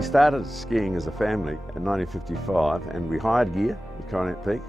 We started skiing as a family in 1955 and we hired gear at Coronet Peak.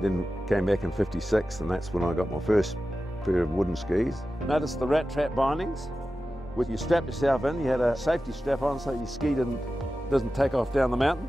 Then came back in 56 and that's when I got my first pair of wooden skis. Notice the rat trap bindings? With you strap yourself in, you had a safety strap on so your ski didn't, doesn't take off down the mountain.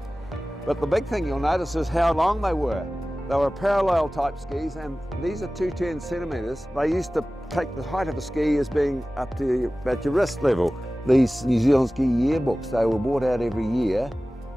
But the big thing you'll notice is how long they were. They were parallel type skis and these are 210 centimetres. They used to take the height of a ski as being up to about your wrist level. These New Zealand ski yearbooks, they were bought out every year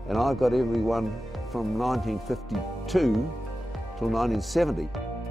and I've got every one from 1952 till 1970.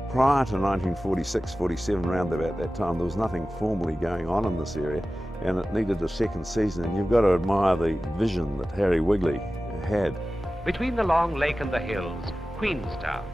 Prior to 1946, 47, around about that time, there was nothing formally going on in this area and it needed a second season and you've got to admire the vision that Harry Wigley had. Between the long lake and the hills, Queenstown.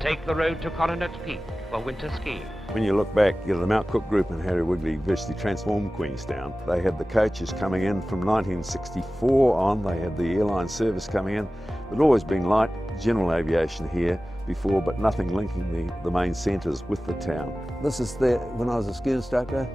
Take the road to Coronet Peak for winter skiing. When you look back, you know, the Mount Cook Group and Harry Wigley virtually transformed Queenstown. They had the coaches coming in from 1964 on, they had the airline service coming in. There'd always been light general aviation here before, but nothing linking the, the main centres with the town. This is the, when I was a ski instructor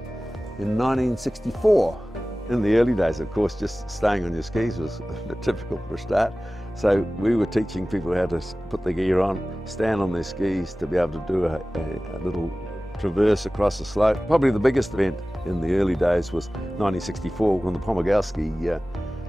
in 1964. In the early days, of course, just staying on your skis was typical for a start. So we were teaching people how to put the gear on, stand on their skis to be able to do a, a, a little traverse across the slope. Probably the biggest event in the early days was 1964 when the Pomorgowski uh,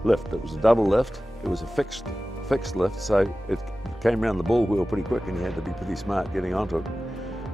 lift. It was a double lift. It was a fixed fixed lift, so it came around the ball wheel pretty quick and you had to be pretty smart getting onto it.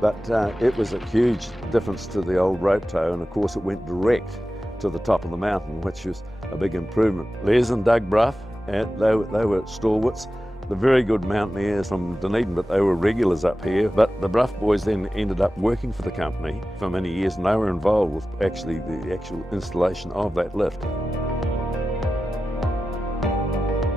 But uh, it was a huge difference to the old rope tow and of course it went direct to the top of the mountain, which was a big improvement. Les and Doug Bruff, and they, they were stalwarts. The very good mountaineers from Dunedin, but they were regulars up here. But the Bruff boys then ended up working for the company for many years, and they were involved with actually the actual installation of that lift.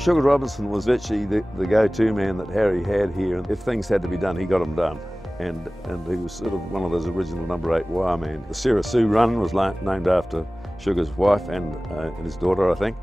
Sugar Robinson was actually the, the go-to man that Harry had here. And if things had to be done, he got them done. And, and he was sort of one of those original number eight wire men. The Sarah Sue run was named after Sugar's wife and, uh, and his daughter, I think.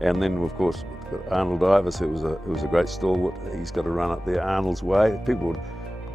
And then, of course, Arnold Ivers, who was a, who was a great stalwart. He's got a run up there Arnold's Way. People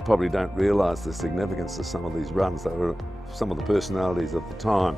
probably don't realise the significance of some of these runs. They were some of the personalities of the time.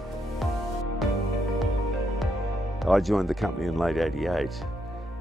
I joined the company in late 88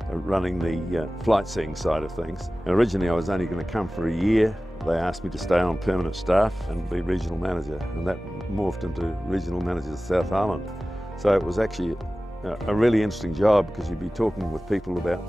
uh, running the uh, flight seeing side of things. And originally I was only going to come for a year. They asked me to stay on permanent staff and be regional manager and that morphed into regional manager of South Island. So it was actually a really interesting job because you'd be talking with people about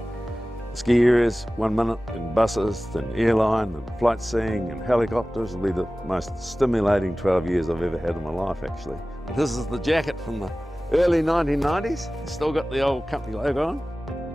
ski areas one minute in buses, then airline and flight seeing and helicopters. It'll be the most stimulating 12 years I've ever had in my life actually. This is the jacket from the early 1990s. Still got the old company logo on.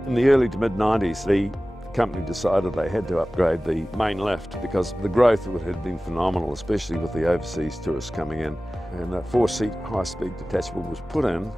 In the early to mid 90s, the company decided they had to upgrade the main lift because the growth had been phenomenal, especially with the overseas tourists coming in. And a four-seat high-speed detachable was put in.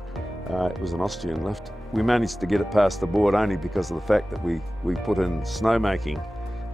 Uh, it was an Austrian lift. We managed to get it past the board only because of the fact that we, we put in snowmaking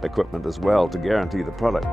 equipment as well to guarantee the product.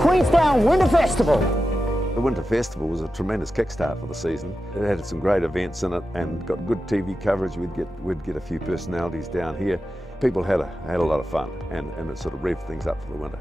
Queenstown Winter Festival the Winter Festival was a tremendous kickstart for the season. It had some great events in it and got good TV coverage. We'd get, we'd get a few personalities down here. People had a, had a lot of fun and, and it sort of revved things up for the winter.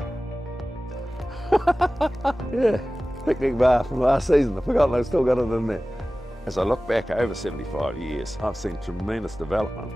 yeah, picnic bar from last season. I forgot I still got it in there. As I look back over 75 years, I've seen tremendous development.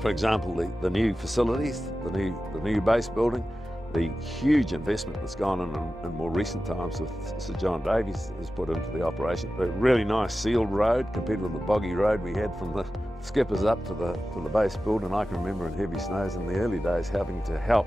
For example, the, the new facilities, the new, the new base building, the huge investment that's gone in, in, more recent times with Sir John Davies has put into the operation. A really nice sealed road compared with the boggy road we had from the skippers up to the, to the base build. And I can remember in heavy snows in the early days having to help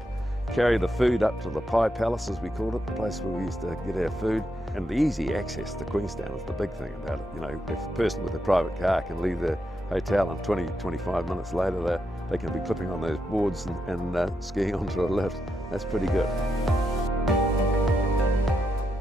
carry the food up to the pie palace, as we called it, the place where we used to get our food. And the easy access to Queenstown is the big thing about it. You know, if a person with a private car can leave their hotel and 20, 25 minutes later they they can be clipping on those boards and, and uh, skiing onto a lift. That's pretty good.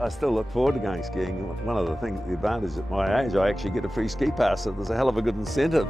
I still look forward to going skiing. One of the things, the advantage at my age, I actually get a free ski pass, so there's a hell of a good incentive.